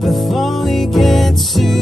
Before we get too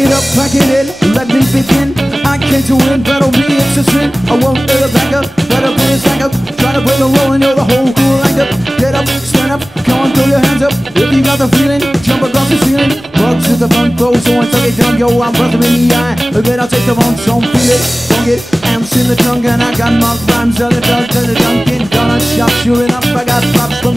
it up, pack it in, let me begin. I came to win, battle me, it's a sin. I won't it back up, better put it back up. Try to play the role and you're the whole cool lined up. Get up, stand up, come on, throw your hands up. If you got the feeling, jump across the ceiling. Bugs to the front row, so once I get done, yo, I'm buzzing in the eye. Look at, I'll take the phone, so feel it, don't get amps in the trunk, and I got my rhymes on the dunk, to the Dunkin' Donut shop. Sure enough, I got props from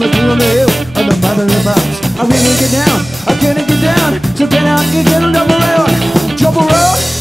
the blue on the hill, and the mother of the box. I really get down, I can't down. So get out, you get a double L, double road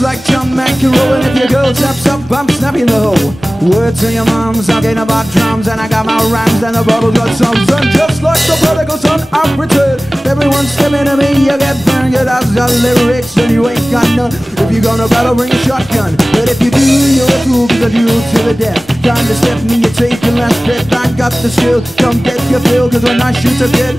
your ass like John McEnroe. And if your girl taps up, I'm snapping the hoe. Words to your moms, talking about drums And I got my rhymes and the bubble got sums And just like the prodigal son, I'm returned Everyone stepping to me, you get burned Get out the lyrics and you ain't got none. If you're gonna battle, bring a shotgun. But if you do, you're a fool, cause I do to the death. Time to step me, you take your last breath. I got the skill, come get your fill Cause when I shoot a kid,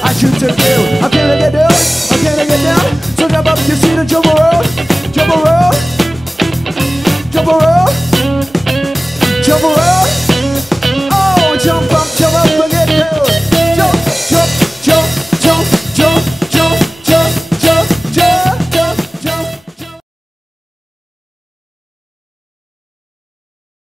I shoot to kill. I can't get down, I can't get down. So jump up, you see the jump around Jump around